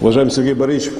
Уважаемый Сергей Борисович,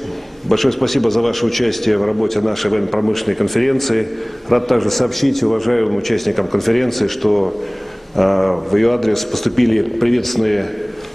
большое спасибо за ваше участие в работе нашей военно-промышленной конференции. Рад также сообщить уважаемым участникам конференции, что э, в ее адрес поступили приветственные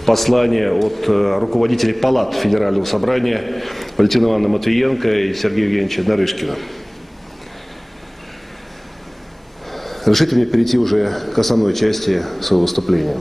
послания от э, руководителей палат Федерального собрания Валентина Ивановна Матвиенко и Сергея Евгеньевича Нарышкина. Разрешите мне перейти уже к основной части своего выступления.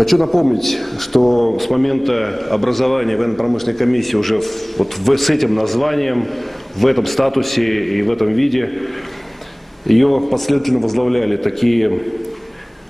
Хочу напомнить, что с момента образования военно-промышленной комиссии уже вот с этим названием, в этом статусе и в этом виде ее последовательно возглавляли такие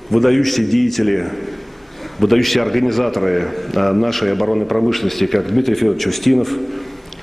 выдающиеся деятели, выдающиеся организаторы а, нашей оборонной промышленности, как Дмитрий Федорович Устинов,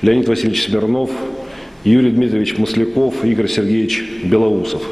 Леонид Васильевич Смирнов, Юрий Дмитриевич Масляков, Игорь Сергеевич Белоусов.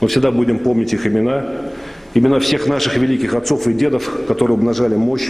Мы всегда будем помнить их имена, имена всех наших великих отцов и дедов, которые умножали мощь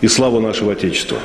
и славу нашего Отечества.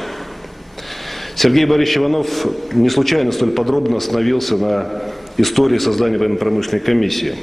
Сергей Борисович Иванов не случайно столь подробно остановился на истории создания военно-промышленной комиссии.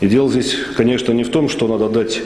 И дело здесь, конечно, не в том, что надо дать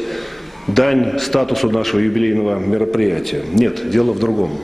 дань статусу нашего юбилейного мероприятия. Нет, дело в другом.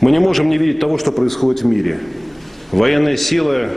Мы не можем не видеть того, что происходит в мире. Военная сила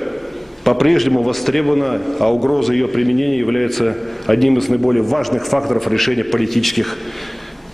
по-прежнему востребована, а угроза ее применения является одним из наиболее важных факторов решения политических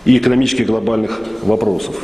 и экономических глобальных вопросов.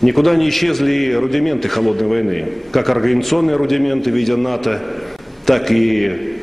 Никуда не исчезли рудименты холодной войны, как организационные рудименты в виде НАТО, так и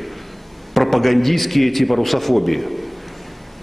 пропагандистские типа русофобии.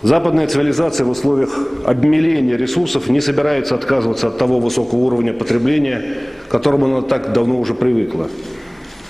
Западная цивилизация в условиях обмеления ресурсов не собирается отказываться от того высокого уровня потребления, к которому она так давно уже привыкла.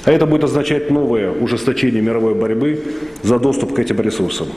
А это будет означать новое ужесточение мировой борьбы за доступ к этим ресурсам.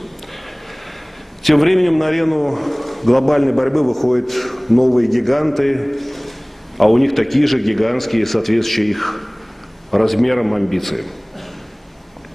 Тем временем на арену глобальной борьбы выходят новые гиганты, а у них такие же гигантские, соответствующие их размерам, амбициям.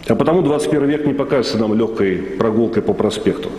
А потому 21 век не покажется нам легкой прогулкой по проспекту.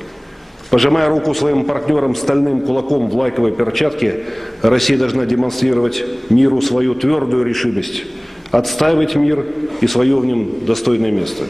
Пожимая руку своим партнерам стальным кулаком в лайковой перчатке, Россия должна демонстрировать миру свою твердую решимость – отстаивать мир и свое в нем достойное место.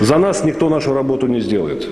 За нас никто нашу работу не сделает.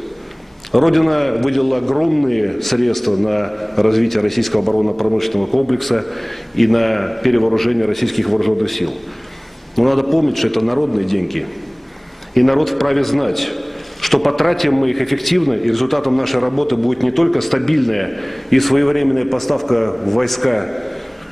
Родина выделила огромные средства на развитие российского оборонно-промышленного комплекса и на перевооружение российских вооруженных сил. Но надо помнить, что это народные деньги. И народ вправе знать, что потратим мы их эффективно, и результатом нашей работы будет не только стабильная и своевременная поставка войска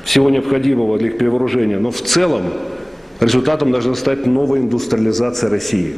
всего необходимого для их перевооружения, но в целом Результатом должна стать новая индустриализация России.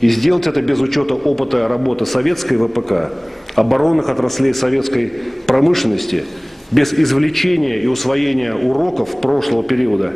И сделать это без учета опыта работы советской ВПК, оборонных отраслей советской промышленности, без извлечения и усвоения уроков прошлого периода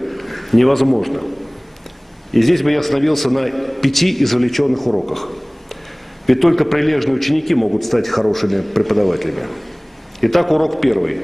невозможно. И здесь бы я остановился на пяти извлеченных уроках. Ведь только прилежные ученики могут стать хорошими преподавателями. Итак, урок первый.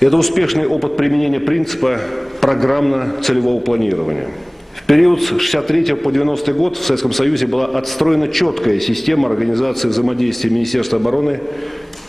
Это успешный опыт применения принципа программно-целевого планирования. В период с 63 по 90 год в Советском Союзе была отстроена четкая система организации взаимодействия Министерства обороны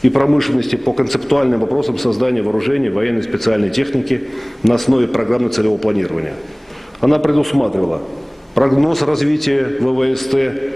и промышленности по концептуальным вопросам создания вооружений, военной специальной техники на основе программно-целевого планирования. Она предусматривала прогноз развития ВВСТ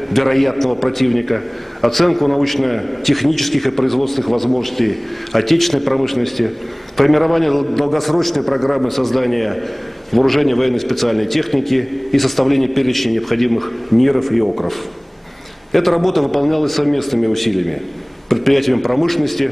вероятного противника, оценку научно-технических и производственных возможностей отечественной промышленности, формирование долгосрочной программы создания вооружения военной специальной техники и составление перечня необходимых НИРов и ОКРов. Эта работа выполнялась совместными усилиями предприятиями промышленности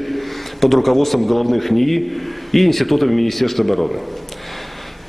под руководством головных НИИ и институтами Министерства обороны.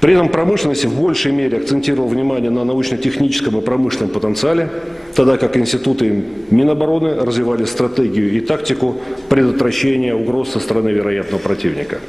При этом промышленность в большей мере акцентировала внимание на научно-техническом и промышленном потенциале, тогда как институты Минобороны развивали стратегию и тактику предотвращения угроз со стороны вероятного противника.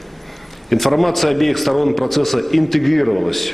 Информация обеих сторон процесса интегрировалась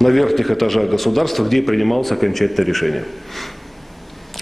на верхних этажах государства, где принималось окончательное решение.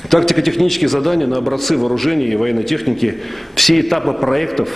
Тактико-технические задания на образцы вооружений и военной техники, все этапы проектов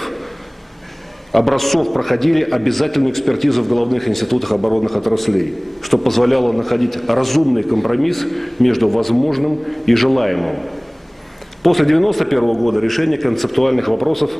образцов проходили обязательную экспертизу в головных институтах оборонных отраслей, что позволяло находить разумный компромисс между возможным и желаемым. После 1991 года решение концептуальных вопросов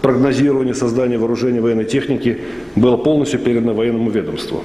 прогнозирования создания вооружений военной техники было полностью передано военному ведомству.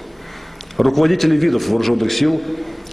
Руководители видов вооруженных сил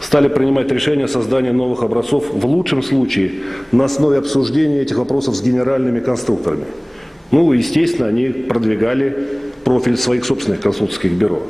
стали принимать решение о создании новых образцов в лучшем случае на основе обсуждения этих вопросов с генеральными конструкторами – Ну, естественно, они продвигали профиль своих собственных конструкторских бюро.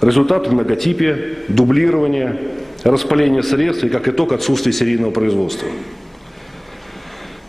Результат – многотипие, дублирование, распыление средств и, как итог, отсутствие серийного производства.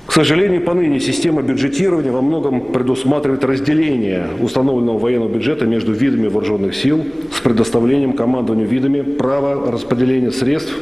К сожалению, поныне система бюджетирования во многом предусматривает разделение установленного военного бюджета между видами вооруженных сил с предоставлением командованию видами права распределения средств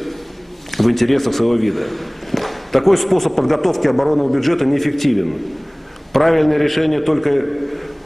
в интересах своего вида. Такой способ подготовки оборонного бюджета неэффективен. Правильное решение только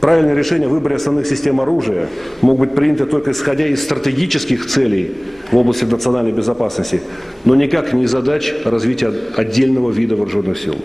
Правильное решение в выборе основных систем оружия могут быть приняты только исходя из стратегических целей в области национальной безопасности, но никак не задач развития отдельного вида вооруженных сил.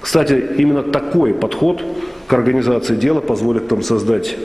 Кстати, именно такой подход к организации дела позволит нам создать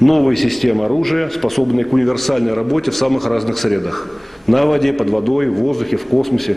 новые системы оружия, способные к универсальной работе в самых разных средах. На воде, под водой, в воздухе, в космосе,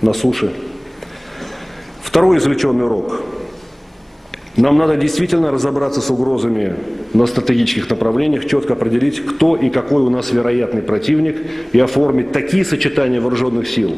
на суше. Второй извлеченный урок – нам надо действительно разобраться с угрозами на стратегических направлениях, четко определить, кто и какой у нас вероятный противник, и оформить такие сочетания вооруженных сил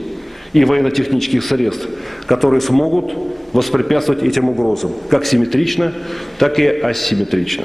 и военно-технических средств, которые смогут воспрепятствовать этим угрозам, как симметрично, так и асимметрично.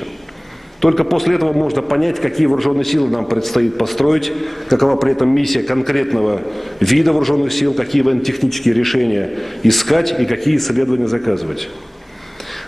Только после этого можно понять, какие вооруженные силы нам предстоит построить, какова при этом миссия конкретного вида вооруженных сил, какие военно-технические решения искать и какие исследования заказывать.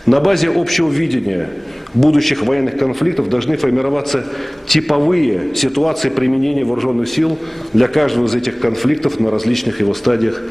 На базе общего видения будущих военных конфликтов должны формироваться типовые ситуации применения вооруженных сил для каждого из этих конфликтов на различных его стадиях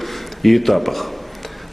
и этапах.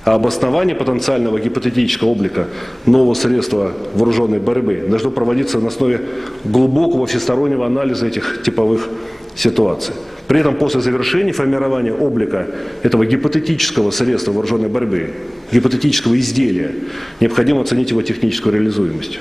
А обоснование потенциального гипотетического облика нового средства вооруженной борьбы должно проводиться на основе глубокого всестороннего анализа этих типовых ситуаций. При этом после завершения формирования облика этого гипотетического средства вооруженной борьбы, гипотетического изделия, необходимо оценить его техническую реализуемость.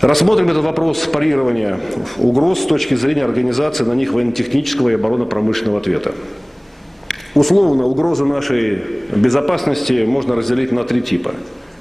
Рассмотрим этот вопрос парирования угроз с точки зрения организации на них военно-технического и оборонно-промышленного ответа. Условно, угрозы нашей безопасности можно разделить на три типа.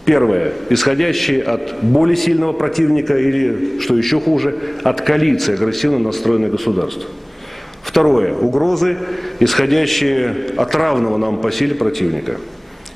Первое. Исходящие от более сильного противника или, что еще хуже, от коалиции агрессивно настроенных государств. Второе. Угрозы, исходящие от равного нам по силе противника.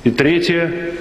И третье.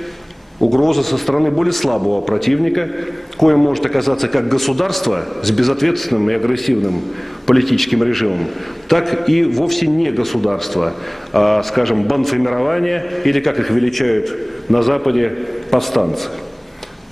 Угроза со стороны более слабого противника, коим может оказаться как государство с безответственным и агрессивным политическим режимом, так и вовсе не государство, а, скажем, банформирование или, как их величают на Западе, повстанцы.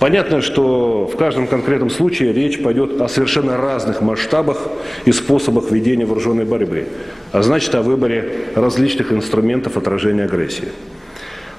Понятно, что в каждом конкретном случае речь пойдет о совершенно разных масштабах и способах ведения вооруженной борьбы, а значит о выборе различных инструментов отражения агрессии.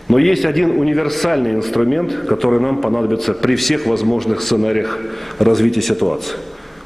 Но есть один универсальный инструмент, который нам понадобится при всех возможных сценариях развития ситуации.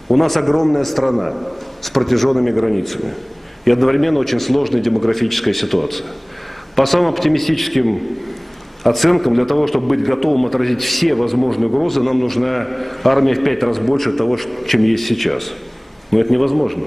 У нас огромная страна с протяженными границами и одновременно очень сложная демографическая ситуация. По самым оптимистическим оценкам, для того, чтобы быть готовым отразить все возможные угрозы, нам нужна армия в пять раз больше того, чем есть сейчас. Но это невозможно.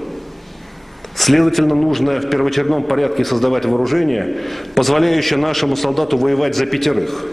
Следовательно, нужно в первоочередном порядке создавать вооружение, позволяющее нашему солдату воевать за пятерых.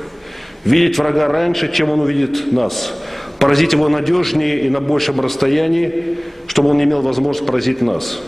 Видеть врага раньше, чем он увидит нас. Поразить его надежнее и на большем расстоянии, чтобы он не имел возможности поразить нас.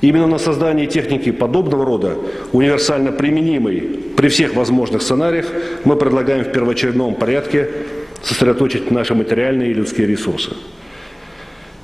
Именно на создание техники подобного рода, универсально применимой при всех возможных сценариях, мы предлагаем в первоочередном порядке сосредоточить наши материальные и людские ресурсы.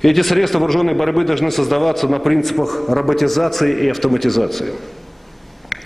Эти средства вооруженной борьбы должны создаваться на принципах роботизации и автоматизации.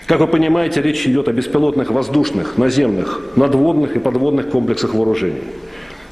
Как вы понимаете, речь идет о беспилотных воздушных, наземных, надводных и подводных комплексах вооружений –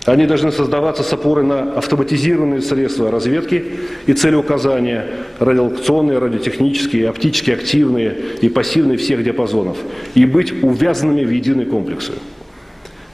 они должны создаваться с опорой на автоматизированные средства разведки и целеуказания, радиолокационные, радиотехнические, оптически активные и пассивные всех диапазонов, и быть увязанными в единый комплексы.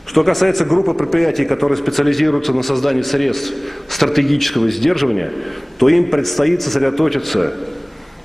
Что касается группы предприятий, которые специализируются на создании средств стратегического сдерживания, то им предстоит сосредоточиться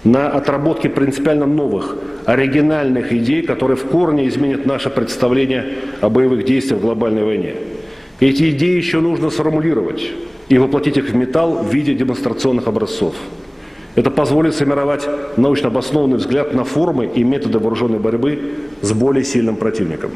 на отработке принципиально новых, оригинальных идей, которые в корне изменят наше представление о боевых действиях в глобальной войне. Эти идеи еще нужно сформулировать и воплотить их в металл в виде демонстрационных образцов. Это позволит сформировать научно обоснованный взгляд на формы и методы вооруженной борьбы с более сильным противником.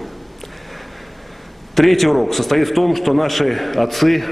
Третий урок состоит в том, что наши отцы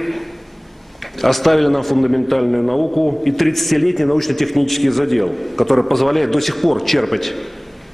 оставили нам фундаментальную науку и 30-летний научно-технический задел, который позволяет до сих пор черпать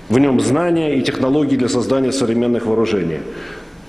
в нем знания и технологии для создания современных вооружений.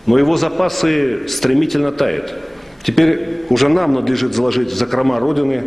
Но его запасы стремительно тают. Теперь уже нам надлежит заложить в закрома Родины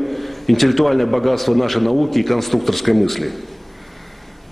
интеллектуальное богатство нашей науки и конструкторской мысли.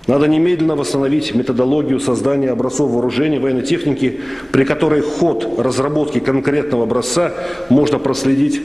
Надо немедленно восстановить методологию создания образцов вооружений военной техники, при которой ход разработки конкретного образца можно проследить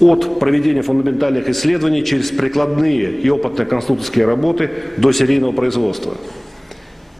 от проведения фундаментальных исследований через прикладные и опытные конструкторские работы до серийного производства.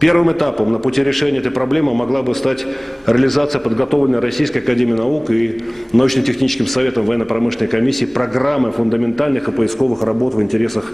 Первым этапом на пути решения этой проблемы могла бы стать реализация подготовленной Российской Академией Наук и научно-техническим советом военно-промышленной комиссии программы фундаментальных и поисковых работ в интересах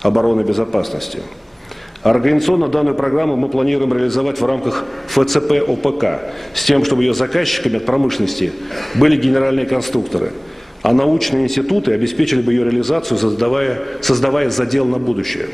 обороны и безопасности. Организационно данную программу мы планируем реализовать в рамках ФЦП ОПК с тем, чтобы ее заказчиками от промышленности были генеральные конструкторы – а научные институты обеспечили бы ее реализацию, создавая, создавая задел на будущее.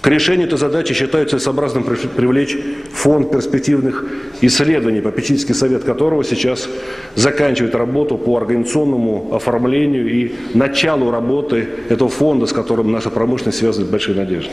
К решению этой задачи считают целесообразным привлечь фонд перспективных исследований, попечительский совет которого сейчас заканчивает работу по организационному оформлению и началу работы этого фонда, с которым наша промышленность связывает большие надежды.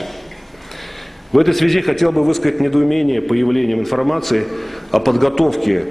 В этой связи хотел бы высказать недоумение появлением информации о подготовке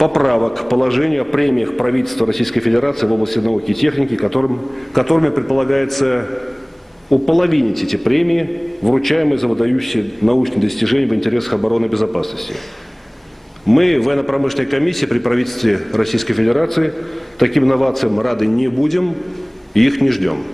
поправок к положению о премиях правительства Российской Федерации в области науки и техники, которым, которыми предполагается уполовинить эти премии, вручаемые за выдающиеся научные достижения в интересах обороны и безопасности. Мы, военно-промышленной комиссии при правительстве Российской Федерации, таким инновациям рады не будем и их не ждем.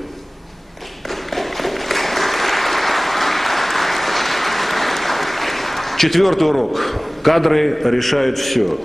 Четвертый урок. Кадры решают все.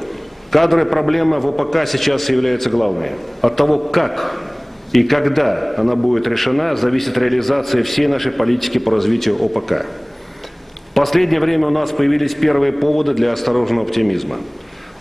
Кадры проблема в ОПК сейчас является главной. От того, как и когда она будет решена, зависит реализация всей нашей политики по развитию ОПК. В последнее время у нас появились первые поводы для осторожного оптимизма.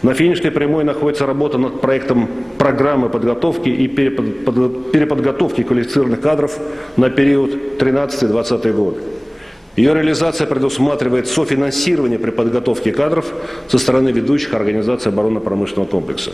На финишной прямой находится работа над проектом программы подготовки и переподготовки квалифицированных кадров на период 13-20 годы. Ее реализация предусматривает софинансирование при подготовке кадров со стороны ведущих организаций оборонно-промышленного комплекса.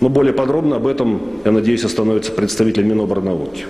Но более подробно об этом, я надеюсь, остановится представитель Миноборнауки.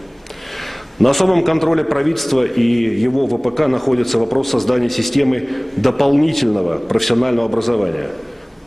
На особом контроле правительства и его ВПК находится вопрос создания системы дополнительного профессионального образования.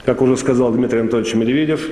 Как уже сказал Дмитрий Анатольевич Медведев,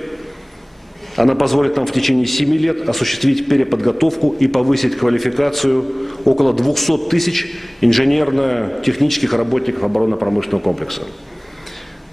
она позволит нам в течение 7 лет осуществить переподготовку и повысить квалификацию около 200 тысяч инженерно-технических работников оборонно-промышленного комплекса.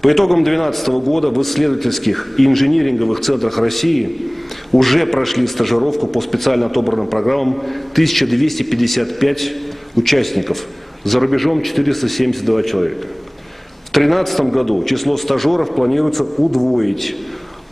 По итогам 2012 года в исследовательских и инжиниринговых центрах России уже прошли стажировку по специально отобранным программам 1255 участников, за рубежом 472 человека. В 2013 году число стажеров планируется удвоить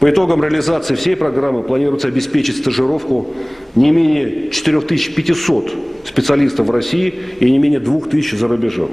по итогам реализации всей программы планируется обеспечить стажировку не менее 4500 специалистов в России и не менее 2000 за рубежом.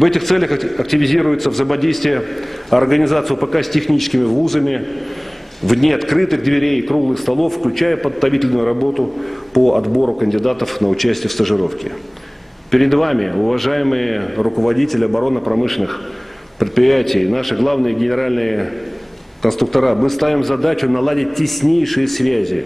В этих целях активизируется взаимодействие организации УПК с техническими вузами, в дни открытых дверей и круглых столов, включая подготовительную работу по отбору кандидатов на участие в стажировке. Перед вами, уважаемые руководители оборонно-промышленных предприятий, наши главные генеральные конструктора, мы ставим задачу наладить теснейшие связи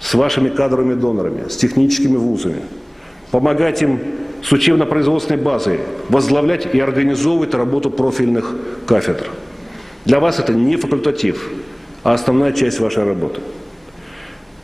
с вашими кадровыми донорами, с техническими вузами, помогать им с учебно-производственной базой, возглавлять и организовывать работу профильных кафедр. Для вас это не факультатив, а основная часть вашей работы.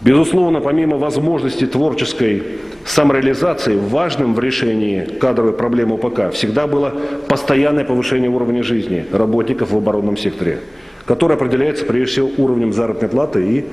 Безусловно, помимо возможности творческой самореализации, важным в решении кадровой проблемы УПК всегда было постоянное повышение уровня жизни работников в оборонном секторе который определяется прежде всего уровнем заработной платы и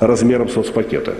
размером соцпакета.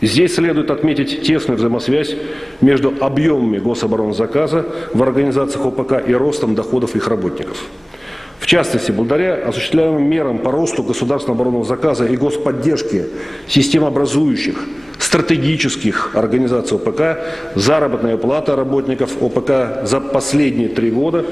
Здесь следует отметить тесную взаимосвязь между объемами гособоронзаказа в организациях ОПК и ростом доходов их работников. В частности, благодаря осуществляемым мерам по росту государственного оборонного заказа и господдержки системообразующих стратегических организаций ОПК, заработная плата работников ОПК за последние три года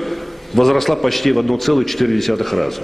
возросла почти в 1,4 раза.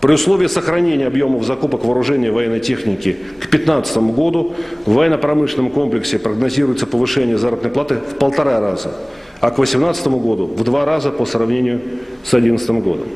При условии сохранения объемов закупок вооружения военной техники к 2015 году в военно-промышленном комплексе прогнозируется повышение заработной платы в полтора раза, а к 2018 году в два раза по сравнению с 2011 годом.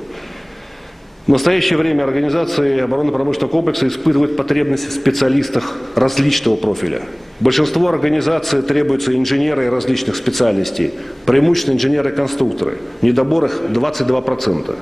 В настоящее время организации оборонно-промышленного комплекса испытывают потребность в специалистах различного профиля – Большинство организаций требуются инженеры различных специальностей, преимущественно инженеры-конструкторы. Недобор их 22%.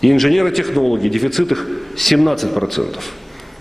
И инженеры-технологи, дефицит их 17%.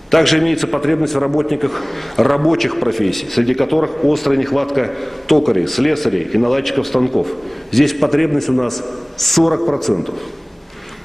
Также имеется потребность в работниках рабочих профессий, среди которых острая нехватка токарей, слесарей и наладчиков станков. Здесь потребность у нас 40%.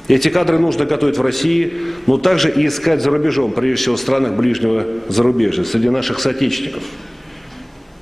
Эти кадры нужно готовить в России, но также и искать за рубежом, прежде всего в странах ближнего зарубежья, среди наших соотечественников.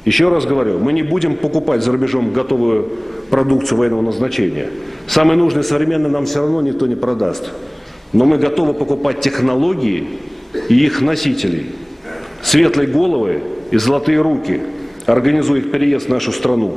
Еще раз говорю, мы не будем покупать за рубежом готовую продукцию военного назначения. Самый нужный современный нам все равно никто не продаст. Но мы готовы покупать технологии и их носителей. Светлые головы и золотые руки, организуя их переезд в нашу страну.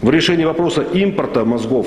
В решении вопроса импорта мозгов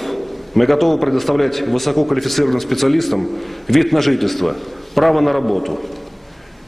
мы готовы предоставлять высококвалифицированным специалистам вид на жительство, право на работу.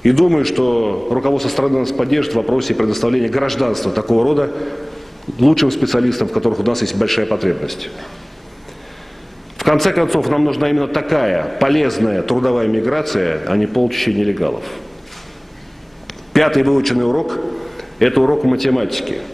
И думаю, что руководство страны нас поддержит в вопросе предоставления гражданства такого рода лучшим специалистам, в которых у нас есть большая потребность. В конце концов, нам нужна именно такая полезная трудовая миграция, а не полчища нелегалов. Пятый выученный урок – это урок математики –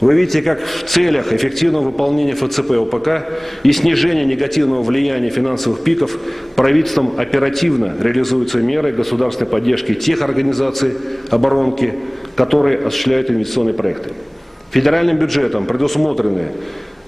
вы видите, как в целях эффективного выполнения ФЦП ОПК и снижения негативного влияния финансовых пиков правительством оперативно реализуются меры государственной поддержки тех организаций оборонки, которые осуществляют инвестиционные проекты. Федеральным бюджетом предусмотрены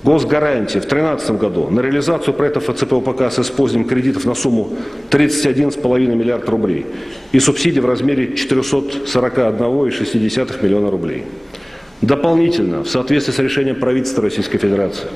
госгарантии в 2013 году на реализацию проектов ФЦП ОПК с использованием кредитов на сумму 31,5 миллиард рублей и субсидий в размере 441,6 миллиона рублей. Дополнительно, в соответствии с решением правительства Российской Федерации,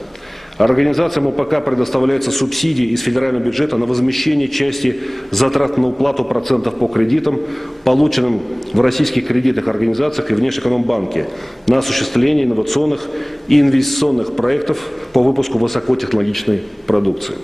организациям ОПК предоставляются субсидии из федерального бюджета на возмещение части затрат на уплату процентов по кредитам, полученным в российских кредитных организациях и Внешэкономбанке на осуществление инновационных и инвестиционных проектов по выпуску высокотехнологичной продукции.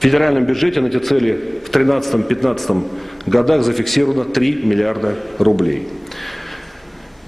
В федеральном бюджете на эти цели в 2013-2015 годах зафиксировано 3 миллиарда рублей.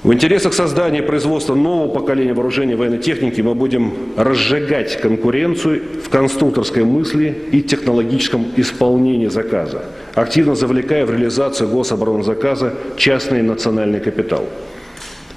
В интересах создания и производства нового поколения вооружений военной техники мы будем разжигать конкуренцию в конструкторской мысли и технологическом исполнении заказа, активно завлекая в реализацию гособоронзаказа частный национальный капитал.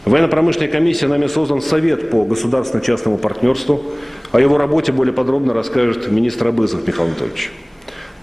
Военно-промышленной комиссии нами создан Совет по государственно-частному партнерству. О его работе более подробно расскажет министр Абызов Михаил Анатольевич.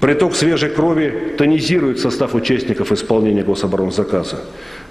Приток свежей крови тонизирует состав участников исполнения гособоронзаказа.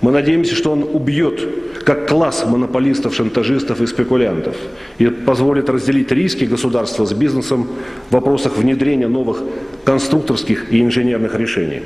Мы надеемся, что он убьет как класс монополистов, шантажистов и спекулянтов и позволит разделить риски государства с бизнесом в вопросах внедрения новых конструкторских и инженерных решений.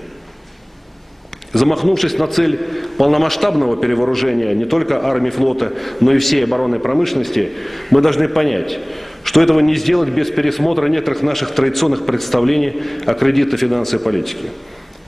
Замахнувшись на цель полномасштабного перевооружения не только армии флота, но и всей оборонной промышленности, мы должны понять, что этого не сделать без пересмотра некоторых наших традиционных представлений о кредитно-финансовой политике.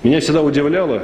Меня всегда удивляло,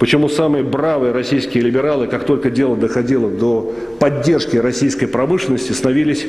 почему самые бравые российские либералы, как только дело доходило до поддержки российской промышленности, становились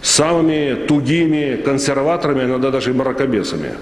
самыми тугими консерваторами, иногда даже и мракобесами.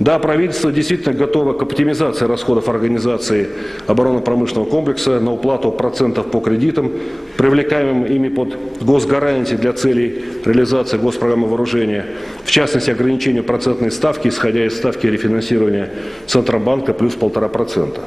Да, правительство действительно готово к оптимизации расходов организации оборонно-промышленного комплекса на уплату процентов по кредитам, привлекаемым ими под госгарантии для целей реализации госпрограммы вооружения, в частности ограничению процентной ставки, исходя из ставки рефинансирования Центробанка плюс полтора процента.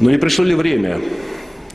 Но не пришло ли время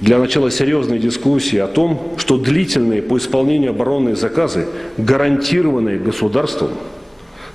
для начала серьезной дискуссии о том, что длительные по исполнению оборонные заказы, гарантированные государством,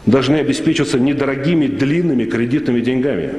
должны обеспечиваться недорогими длинными кредитными деньгами.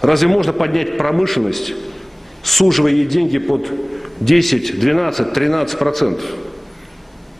Разве можно поднять промышленность, суживая ей деньги под 10, 12, 13 процентов?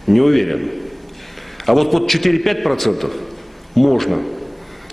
Не уверен. А вот под 4-5 процентов можно.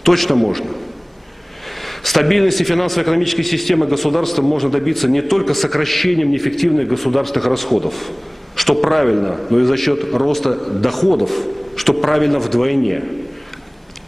Точно можно. Стабильности финансово-экономической системы государства можно добиться не только сокращением неэффективных государственных расходов, что правильно, но и за счет роста доходов, что правильно вдвойне –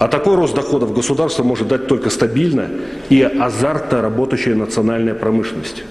а такой рост доходов государства может дать только стабильно и азартно работающая национальная промышленность.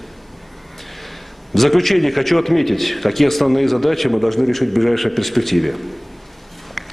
В заключение хочу отметить, какие основные задачи мы должны решить в ближайшей перспективе.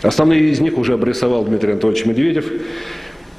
Основные из них уже обрисовал Дмитрий Анатольевич Медведев.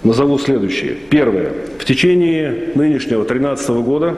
Назову следующие. Первое. В течение нынешнего 2013 года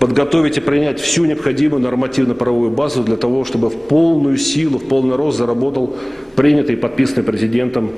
подготовить и принять всю необходимую нормативно-правовую базу для того, чтобы в полную силу, в полный рост заработал принятый и подписанный президентом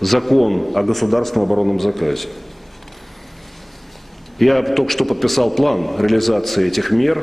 закон о государственном оборонном заказе. Я только что подписал план реализации этих мер,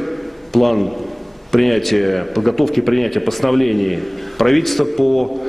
план принятия, подготовки принятия постановлений правительства по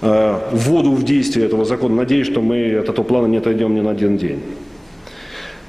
э, вводу в действие этого закона. Надеюсь, что мы от этого плана не отойдем ни на один день.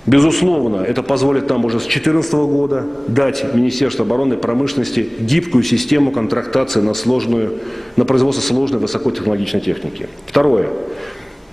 Безусловно, это позволит нам уже с 2014 года дать Министерству обороны и промышленности гибкую систему контрактации на, сложную, на производство сложной высокотехнологичной техники. Второе.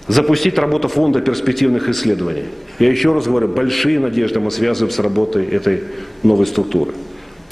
Запустить работу фонда перспективных исследований. Я еще раз говорю, большие надежды мы связываем с работой этой новой структуры.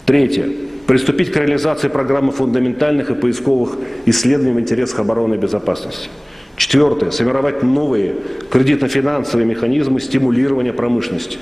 Третье. Приступить к реализации программы фундаментальных и поисковых исследований в интересах обороны и безопасности. Четвертое. Сформировать новые кредитно-финансовые механизмы стимулирования промышленности.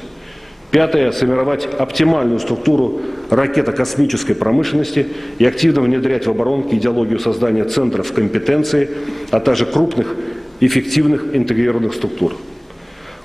Пятое. Сформировать оптимальную структуру ракетокосмической промышленности и активно внедрять в оборонке идеологию создания центров компетенции, а также крупных эффективных интегрированных структур.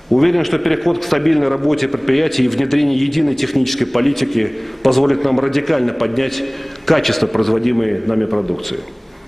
Уверен, что переход к стабильной работе предприятий и внедрение единой технической политики позволит нам радикально поднять качество производимой нами продукции.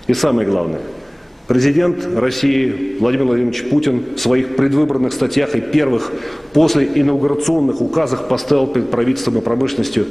И самое главное – Президент России Владимир Владимирович Путин в своих предвыборных статьях и первых после инаугурационных указах поставил перед правительством и промышленностью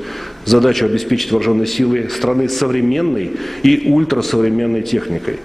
задачу обеспечить вооруженные силы страны современной и ультрасовременной техникой.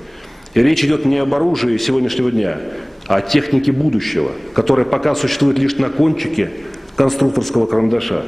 И речь идет не об оружии сегодняшнего дня, а о технике будущего, которая пока существует лишь на кончике конструкторского карандаша.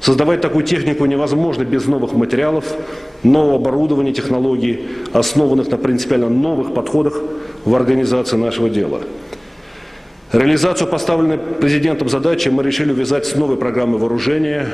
Создавать такую технику невозможно без новых материалов, нового оборудования, технологий, основанных на принципиально новых подходах в организации нашего дела. Реализацию поставленной президентом задачи мы решили увязать с новой программой вооружения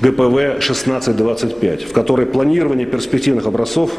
ГПВ-1625, в которой планирование перспективных образцов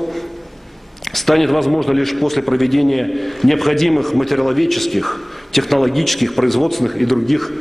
станет возможно лишь после проведения необходимых материаловедческих, технологических, производственных и других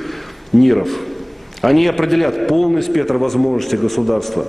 НИРов – они определят полный спектр возможностей государства.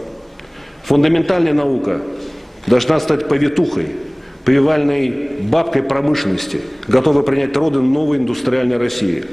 Фундаментальная наука должна стать повитухой, прививальной бабкой промышленности, готовой принять роды новой индустриальной России.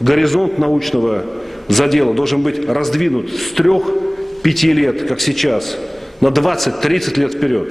Горизонт научного задела должен быть раздвинут с трех-пяти лет, как сейчас, на 20-30 лет вперед.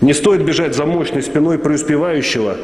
Не стоит бежать за мощной спиной преуспевающего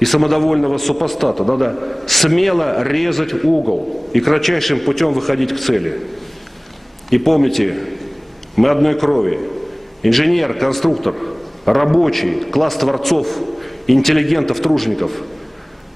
и самодовольного супостата. Надо смело резать угол и кратчайшим путем выходить к цели. И помните, мы одной крови. Инженер, конструктор, рабочий, класс творцов, интеллигентов, тружеников.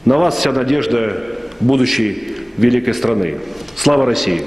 На вас вся надежда будущей великой страны. Слава России!